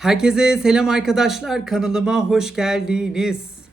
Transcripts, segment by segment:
Herkese selam arkadaşlar. Kanalıma hoş geldiniz.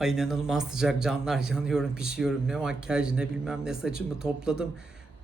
Ay inanılmaz sıcak canlar. Yanıyorum, pişiyorum. Ne makyaj ne bilmem ne saçımı topladım.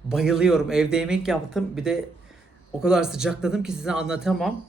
Bayılıyorum. Evde yemek yaptım. Bir de o kadar sıcakladım ki size anlatamam.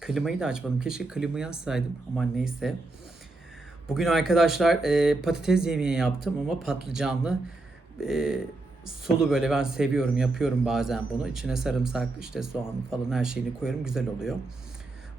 Klimayı da açmadım. Keşke klimayı açsaydım. Ama neyse. Bugün arkadaşlar e, patates yemeği yaptım ama patlıcanlı. E, sulu böyle ben seviyorum yapıyorum bazen bunu. İçine sarımsak işte soğan falan her şeyini koyuyorum güzel oluyor.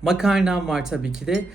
Makarnam var tabii ki de.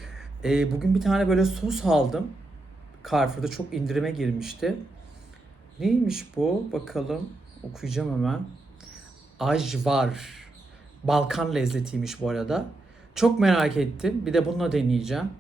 E, bugün bir tane böyle sos aldım. Carrefour'da çok indirime girmişti. Neymiş bu? Bakalım. Okuyacağım hemen. Ajvar. Balkan lezzetiymiş bu arada. Çok merak ettim. Bir de bununla deneyeceğim.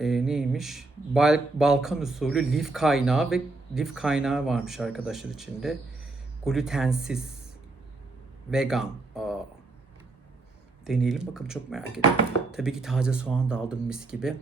E, neymiş? Bal- Balkan usulü lif kaynağı ve lif kaynağı varmış arkadaşlar içinde. Glutensiz. Vegan. Aa. Deneyelim bakalım çok merak ettim. Tabii ki taze soğan da aldım mis gibi.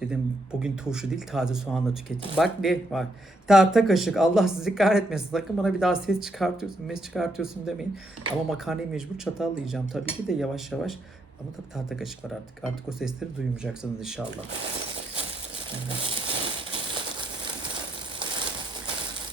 Dedim bugün turşu değil taze soğanla tüketeyim. Bak ne var. Tahta kaşık. Allah sizi kahretmesin. Sakın bana bir daha ses çıkartıyorsun, mes çıkartıyorsun demeyin. Ama makarnayı mecbur çatalla yiyeceğim. Tabii ki de yavaş yavaş. Ama tabii tahta kaşık var artık. Artık o sesleri duymayacaksınız inşallah.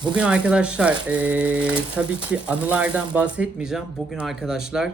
Bugün arkadaşlar eee, tabii ki anılardan bahsetmeyeceğim. Bugün arkadaşlar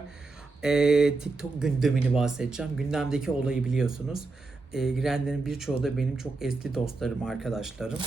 eee, TikTok gündemini bahsedeceğim. Gündemdeki olayı biliyorsunuz. Eee, girenlerin birçoğu da benim çok eski dostlarım, arkadaşlarım.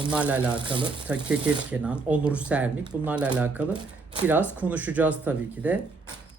Onlarla alakalı Keket Kenan, Onur Sermik bunlarla alakalı biraz konuşacağız tabii ki de.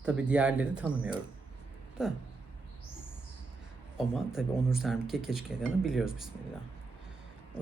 Tabii diğerlerini tanımıyorum. Da. Ama tabii Onur Sermik, Keket Kenan'ı biliyoruz bismillah.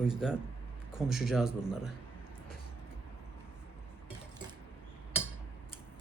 O yüzden konuşacağız bunları.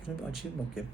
Şunu bir açayım bakayım.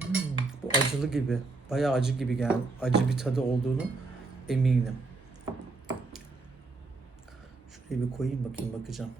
Hmm, bu acılı gibi. Bayağı acı gibi geldi. Acı bir tadı olduğunu eminim. Şuraya bir koyayım bakayım bakacağım.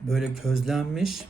Böyle közlenmiş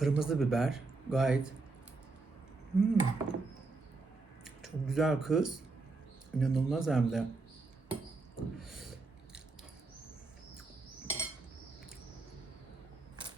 kırmızı biber gayet Hmm. çok güzel kız. İnanılmaz hem de.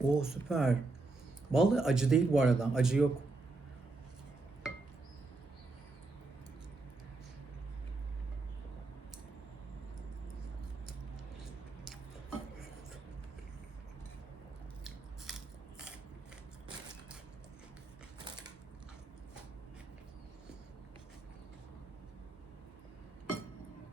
Oo süper. Vallahi acı değil bu arada. Acı yok.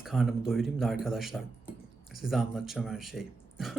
Biraz karnımı doyurayım da arkadaşlar. Size anlatacağım her şeyi.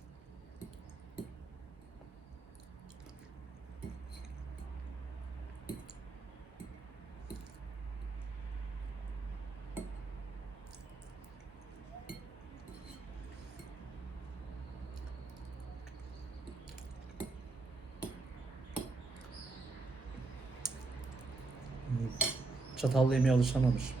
Çatalla yemeğe alışamamış.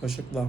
Kaşıkla.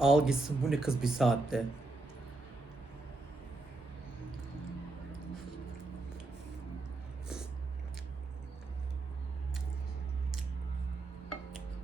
Al gitsin bu ne kız bir saatte.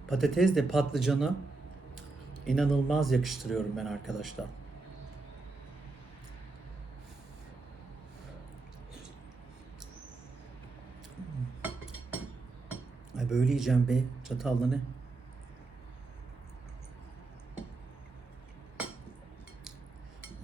Patatesle patlıcanı inanılmaz yakıştırıyorum ben arkadaşlar. Böyle yiyeceğim be çatalla ne?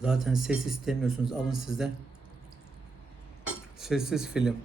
Zaten ses istemiyorsunuz. Alın size. Sessiz film.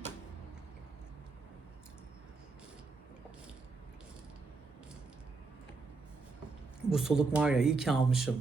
Bu soluk var ya iyi ki almışım.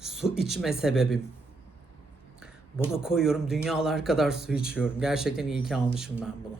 Su içme sebebim. Buna koyuyorum dünyalar kadar su içiyorum. Gerçekten iyi ki almışım ben bunu.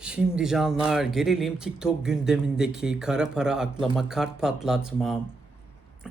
Şimdi canlar gelelim TikTok gündemindeki kara para aklama, kart patlatma,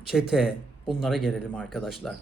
çete bunlara gelelim arkadaşlar.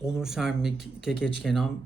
Onur Sermik, Kekeç Kenan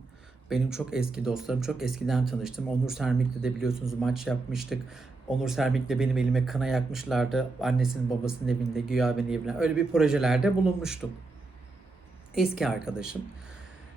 benim çok eski dostlarım. Çok eskiden tanıştım. Onur Sermik'le de biliyorsunuz maç yapmıştık. Onur Sermik'le benim elime kana yakmışlardı. Annesinin babasının evinde güya beni evlen. Öyle bir projelerde bulunmuştum. Eski arkadaşım.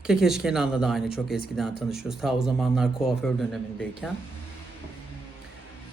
Kekeş Kenan'la da aynı çok eskiden tanışıyoruz. Ta o zamanlar kuaför dönemindeyken.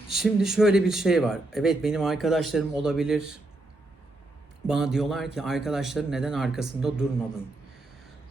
Şimdi şöyle bir şey var. Evet benim arkadaşlarım olabilir. Bana diyorlar ki arkadaşların neden arkasında durmadın?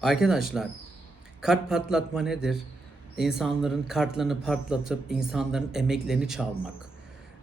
Arkadaşlar kart patlatma nedir? İnsanların kartlarını patlatıp insanların emeklerini çalmak.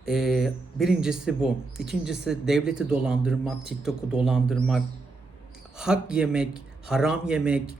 Ee, birincisi bu. İkincisi devleti dolandırmak, TikTok'u dolandırmak, hak yemek, haram yemek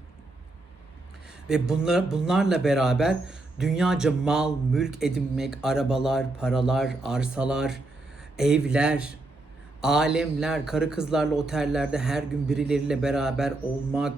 ve bunlar, bunlarla beraber dünyaca mal, mülk edinmek, arabalar, paralar, arsalar, evler, alemler, karı kızlarla otellerde her gün birileriyle beraber olmak.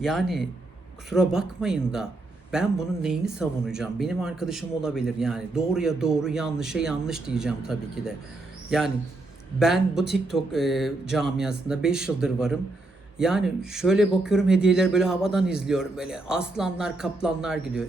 Yani kusura bakmayın da ben bunun neyini savunacağım? Benim arkadaşım olabilir yani. Doğruya doğru, yanlışa yanlış diyeceğim tabii ki de. Yani ben bu TikTok e, camiasında 5 yıldır varım. Yani şöyle bakıyorum hediyeleri böyle havadan izliyorum. Böyle aslanlar, kaplanlar gidiyor.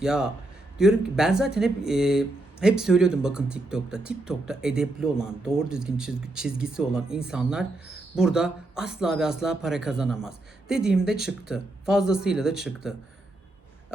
Ya diyorum ki ben zaten hep e, hep söylüyordum bakın TikTok'ta. TikTok'ta edepli olan, doğru düzgün çizgi, çizgisi olan insanlar burada asla ve asla para kazanamaz. Dediğimde çıktı. Fazlasıyla da çıktı.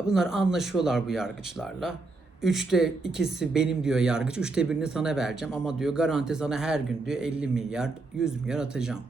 Bunlar anlaşıyorlar bu yargıçlarla. Üçte ikisi benim diyor yargıç. Üçte birini sana vereceğim ama diyor garanti sana her gün diyor 50 milyar 100 milyar atacağım.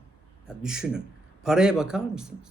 Ya düşünün. Paraya bakar mısınız?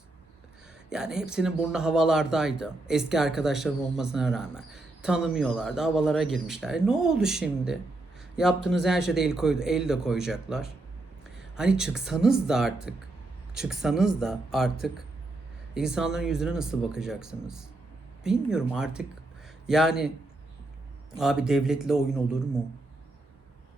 Yani hepsinin burnu havalardaydı. Eski arkadaşlarım olmasına rağmen. Tanımıyorlardı. Havalara girmişler. E ne oldu şimdi? Yaptığınız her şeyde el koydu. El de koyacaklar. Hani çıksanız da artık çıksanız da artık insanların yüzüne nasıl bakacaksınız? Bilmiyorum artık. Yani abi devletle oyun olur mu?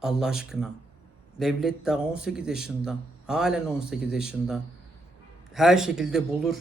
Allah aşkına. Devlet daha 18 yaşında. Halen 18 yaşında. Her şekilde bulur.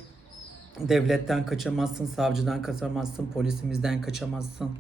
Devletten kaçamazsın, savcıdan kaçamazsın, polisimizden kaçamazsın.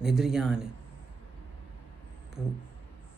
Nedir yani? Bu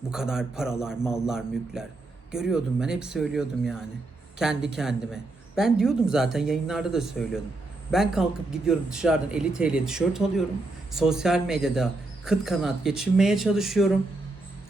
bu kadar paralar, mallar, mülkler. Görüyordum ben, hep söylüyordum yani. Kendi kendime. Ben diyordum zaten yayınlarda da söylüyordum. Ben kalkıp gidiyorum dışarıdan 50 TL tişört alıyorum. Sosyal medyada kıt kanat geçinmeye çalışıyorum.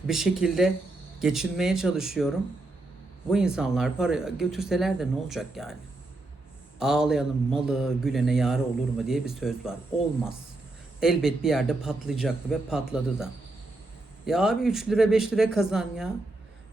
Bir şekilde geçinmeye çalışıyorum. Bu insanlar para götürseler de ne olacak yani? Ağlayanın malı gülene yara olur mu diye bir söz var. Olmaz. Elbet bir yerde patlayacaktı ve patladı da. Ya abi 3 lira 5 lira kazan ya.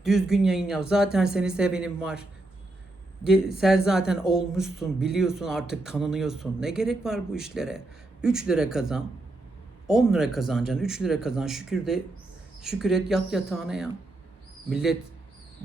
Düzgün yayın yap. Zaten seni sevenim var. Sen zaten olmuşsun, biliyorsun artık tanınıyorsun. Ne gerek var bu işlere? 3 lira kazan. 10 lira kazanacaksın. 3 lira kazan. Şükür de şükür et yat yatağına ya. Millet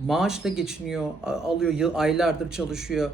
maaşla geçiniyor, alıyor, yıl aylardır çalışıyor.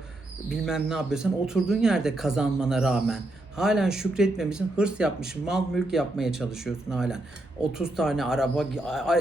Bilmem ne yapıyor. Sen oturduğun yerde kazanmana rağmen halen şükretmemişsin, hırs yapmışsın, mal mülk yapmaya çalışıyorsun halen. 30 tane araba,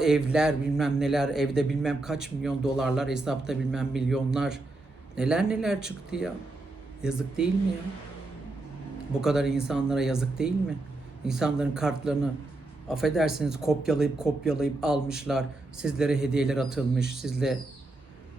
evler, bilmem neler, evde bilmem kaç milyon dolarlar, hesapta bilmem milyonlar. Neler neler çıktı ya. Yazık değil mi ya? Bu kadar insanlara yazık değil mi? İnsanların kartlarını affedersiniz kopyalayıp kopyalayıp almışlar. Sizlere hediyeler atılmış. Sizle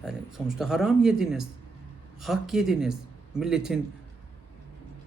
yani sonuçta haram yediniz. Hak yediniz. Milletin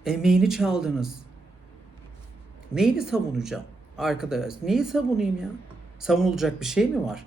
emeğini çaldınız. Neyini savunacağım? Arkadaş neyi savunayım ya? Savunulacak bir şey mi var?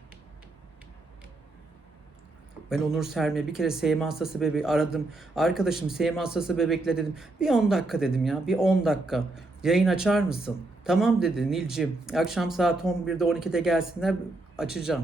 Ben Onur Serme bir kere SMA hastası bebeği aradım. Arkadaşım SMA hastası bebekle dedim. Bir 10 dakika dedim ya. Bir 10 dakika. Yayın açar mısın? Tamam dedi Nilcim. Akşam saat 11'de 12'de gelsinler açacağım.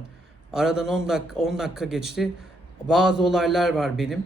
Aradan 10 dakika 10 dakika geçti. Bazı olaylar var benim.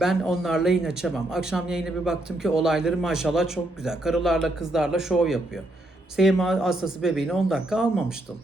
Ben onlarla yayın açamam. Akşam yayına bir baktım ki olayları maşallah çok güzel. Karılarla kızlarla şov yapıyor. SMA hastası bebeğini 10 dakika almamıştım.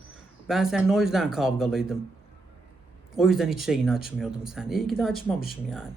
Ben seninle o yüzden kavgalıydım. O yüzden hiç yayını açmıyordum sen. İyi ki de açmamışım yani.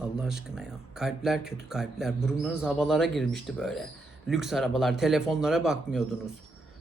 Allah aşkına ya. Kalpler kötü kalpler. Burunlarınız havalara girmişti böyle. Lüks arabalar, telefonlara bakmıyordunuz.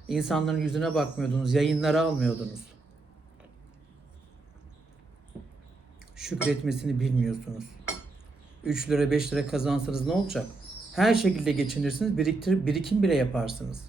İnsanların yüzüne bakmıyordunuz. Yayınlara almıyordunuz. Şükretmesini bilmiyorsunuz. 3 lira 5 lira kazansanız ne olacak? Her şekilde geçinirsiniz. Biriktirip birikim bile yaparsınız.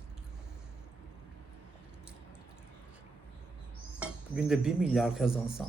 Günde 1 milyar kazansam.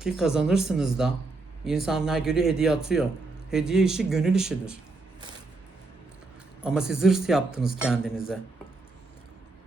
Ki kazanırsınız da. İnsanlar görüyor hediye atıyor. Hediye işi gönül işidir. Ama siz hırs yaptınız kendinize.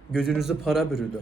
Gözünüzü para bürüdü.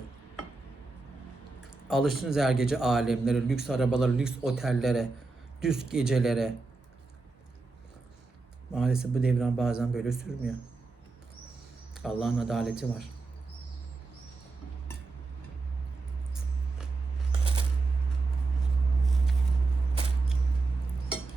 Alıştınız her gece alemlere, lüks arabalara, lüks otellere, lüks gecelere. Maalesef bu devran bazen böyle sürmüyor. Allah'ın adaleti var.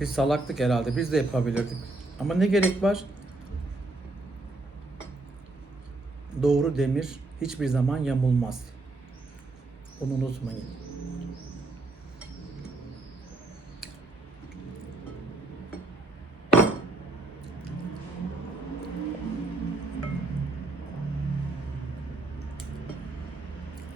Biz salaktık herhalde. Biz de yapabilirdik. Ama ne gerek var? Doğru demir hiçbir zaman yamulmaz. Bunu unutmayın.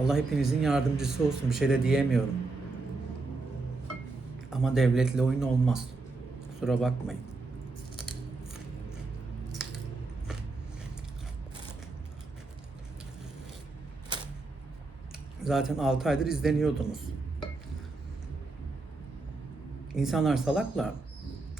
Allah hepinizin yardımcısı olsun. Bir şey de diyemiyorum. Ama devletle oyun olmaz. Kusura bakmayın. Zaten 6 aydır izleniyordunuz. İnsanlar salaklar.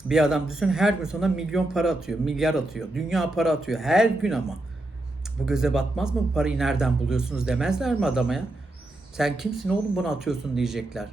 Bir adam düşün her gün sana milyon para atıyor, milyar atıyor, dünya para atıyor her gün ama. Bu göze batmaz mı bu parayı nereden buluyorsunuz demezler mi adama ya? Sen kimsin oğlum bunu atıyorsun diyecekler.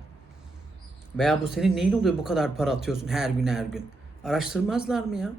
Veya bu senin neyin oluyor bu kadar para atıyorsun her gün her gün? Araştırmazlar mı ya?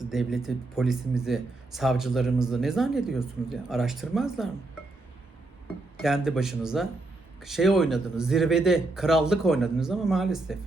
Devleti, polisimizi, savcılarımızı ne zannediyorsunuz ya? Araştırmazlar mı? Kendi başınıza şey oynadınız, zirvede krallık oynadınız ama maalesef.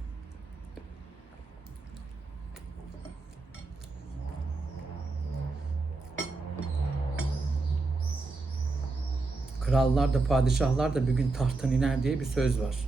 Krallar da padişahlar da bir gün tahttan iner diye bir söz var.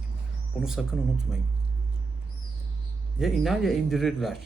Bunu sakın unutmayın. Ya iner ya indirirler.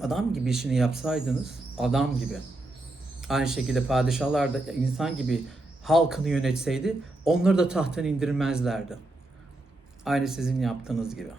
Adam gibi işini yapsaydınız, adam gibi. Aynı şekilde padişahlar da insan gibi halkını yönetseydi, onları da tahttan indirmezlerdi. Aynı sizin yaptığınız gibi.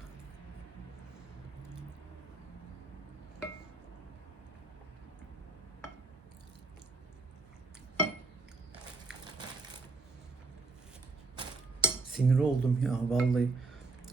Sinir oldum ya vallahi.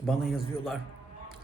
Bana yazıyorlar.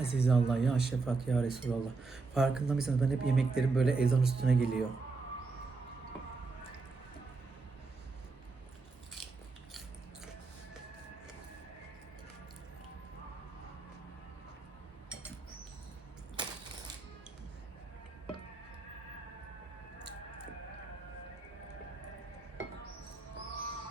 Aziz Allah ya şefaat ya Resulallah. Farkında mısınız? Ben hep yemeklerim böyle ezan üstüne geliyor.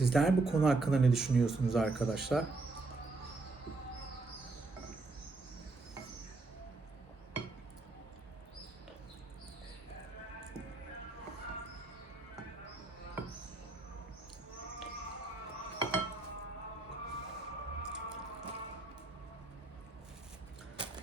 Sizler bu konu hakkında ne düşünüyorsunuz arkadaşlar?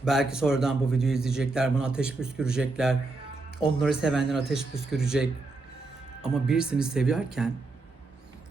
Belki sonradan bu videoyu izleyecekler, buna ateş püskürecekler. Onları sevenler ateş püskürecek. Ama birisini seviyorken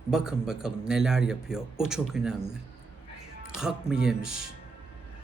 bakın bakalım neler yapıyor. O çok önemli. Hak mı yemiş?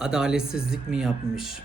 Adaletsizlik mi yapmış?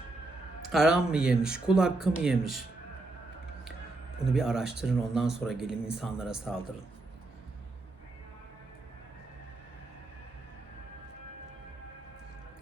Haram mı yemiş? Kul hakkı mı yemiş? Bunu bir araştırın ondan sonra gelin insanlara saldırın.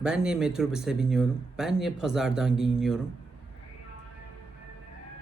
Ben niye metrobüse biniyorum? Ben niye pazardan giyiniyorum?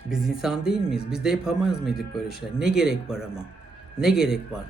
Biz insan değil miyiz? Biz de yapamaz mıydık böyle şeyler? Ne gerek var ama? Ne gerek var?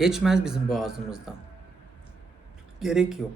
Geçmez bizim boğazımızdan. Gerek yok.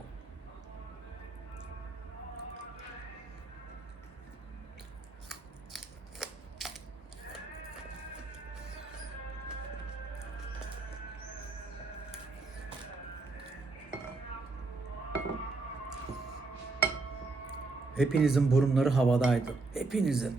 Hepinizin burunları havadaydı. Hepinizin.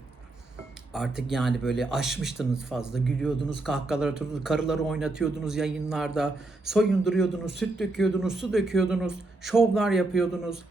Artık yani böyle aşmıştınız fazla. Gülüyordunuz, kahkahalar atıyordunuz, karıları oynatıyordunuz yayınlarda. Soyunduruyordunuz, süt döküyordunuz, su döküyordunuz, şovlar yapıyordunuz.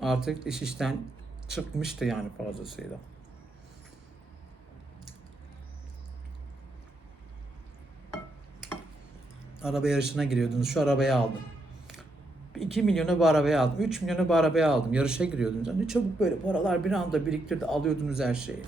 Artık iş işten çıkmıştı yani fazlasıyla. Araba yarışına giriyordunuz. Şu arabayı aldım. 2 milyona bu arabayı aldım. 3 milyona bu arabayı aldım. Yarışa giriyordunuz. Ne çabuk böyle paralar bir anda biriktirdi alıyordunuz her şeyi.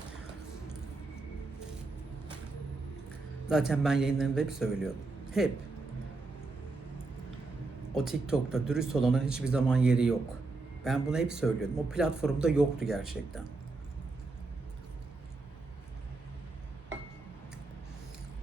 Zaten ben yayınlarımda hep söylüyordum. Hep. O TikTok'ta dürüst olanın hiçbir zaman yeri yok. Ben bunu hep söylüyordum. O platformda yoktu gerçekten.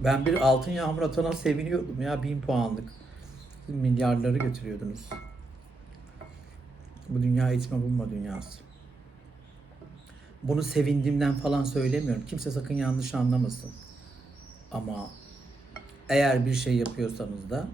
Ben bir altın yağmur atana seviniyordum ya bin puanlık. Milyarları götürüyordunuz. Bu dünya itme bulma dünyası. Bunu sevindiğimden falan söylemiyorum. Kimse sakın yanlış anlamasın. Ama eğer bir şey yapıyorsanız da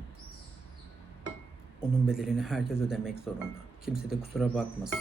onun bedelini herkes ödemek zorunda. Kimse de kusura bakmasın.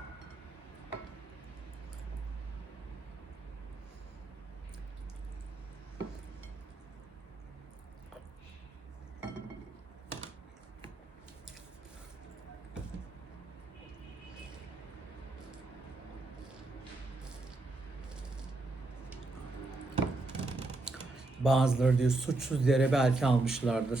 Bazıları diyor suçsuz yere belki almışlardır.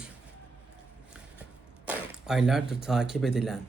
Aylardır takip edilen.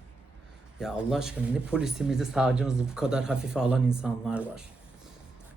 Ya Allah aşkına ne polisimizi savcımızı bu kadar hafife alan insanlar var.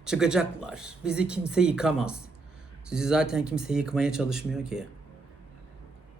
Çıkacaklar. Bizi kimse yıkamaz. Sizi zaten kimse yıkmaya çalışmıyor ki.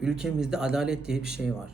Ülkemizde adalet diye bir şey var.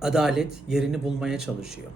Adalet yerini bulmaya çalışıyor.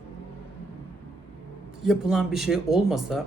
Yapılan bir şey olmasa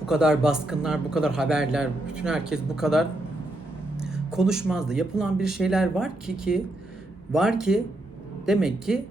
bu kadar baskınlar, bu kadar haberler, bütün herkes bu kadar konuşmazdı. Yapılan bir şeyler var ki ki var ki demek ki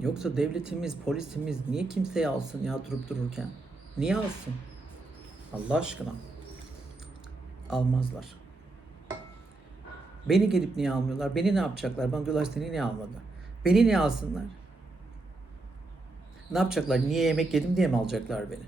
yoksa devletimiz, polisimiz niye kimseyi alsın ya durup dururken? Niye alsın? Allah aşkına. Almazlar. Beni gelip niye almıyorlar? Beni ne yapacaklar? Bana diyorlar seni niye almadı? Beni niye alsınlar? Ne yapacaklar? Niye yemek yedim diye mi alacaklar beni?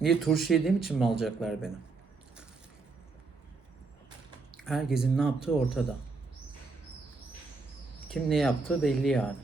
Niye turşu yediğim için mi alacaklar beni? Herkesin ne yaptığı ortada. Kim ne yaptığı belli yani.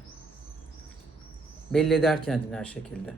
Belli eder kendini her şekilde.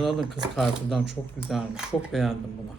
Şundan alın kız karpuzdan çok güzelmiş. Çok beğendim bunu.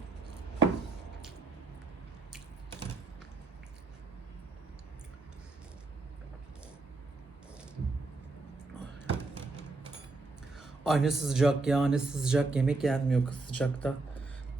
Ay ne sıcak ya ne sıcak yemek yenmiyor kız sıcakta.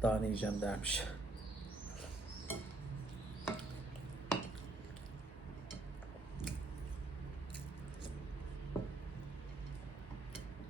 Daha ne yiyeceğim dermiş.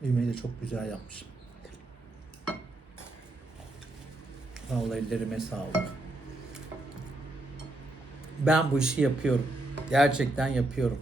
Yemeği de çok güzel yapmış. Vallahi ellerime sağlık. Ben bu işi yapıyorum. Gerçekten yapıyorum.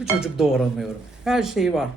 Bir çocuk doğuramıyorum. Her şey var.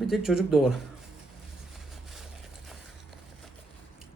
Bir tek çocuk doğur.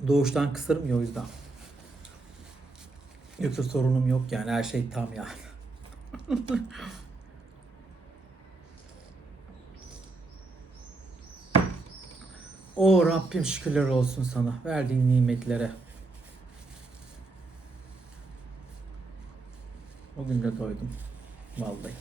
Doğuştan kısırım ya o yüzden. Yoksa sorunum yok yani. Her şey tam yani. O Rabbim şükürler olsun sana. Verdiğin nimetlere. O gün de doydum. Vallahi.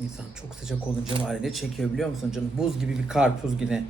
İnsan çok sıcak olunca var ne çekiyor biliyor musun canım? Buz gibi bir karpuz yine.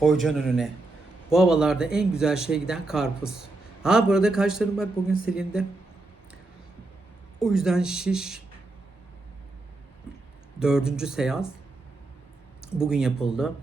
Koyacaksın önüne. Bu havalarda en güzel şey giden karpuz. Ha burada kaşlarım bak bugün silindi. O yüzden şiş. Dördüncü seans. Bugün yapıldı.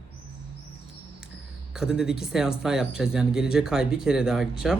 Kadın dedi iki seans daha yapacağız. Yani gelecek ay bir kere daha gideceğim.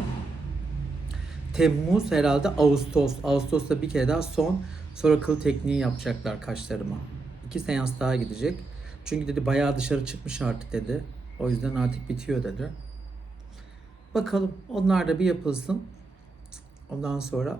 Temmuz herhalde Ağustos. Ağustos'ta bir kere daha son. Sonra kıl tekniği yapacaklar kaşlarıma. İki seans daha gidecek. Çünkü dedi bayağı dışarı çıkmış artık dedi. O yüzden artık bitiyor dedi. Bakalım onlar da bir yapılsın. Ondan sonra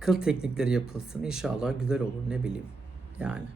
kıl teknikleri yapılsın. İnşallah güzel olur ne bileyim. Yani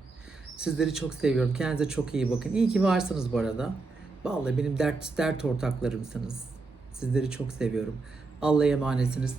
Sizleri çok seviyorum. Kendinize çok iyi bakın. İyi ki varsınız bu arada. Vallahi benim dert dert ortaklarımsınız. Sizleri çok seviyorum. Allah'a emanetsiniz.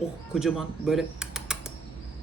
Oh kocaman böyle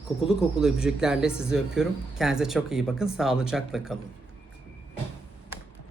kokulu kokulu öpücüklerle sizi öpüyorum. Kendinize çok iyi bakın. Sağlıcakla kalın.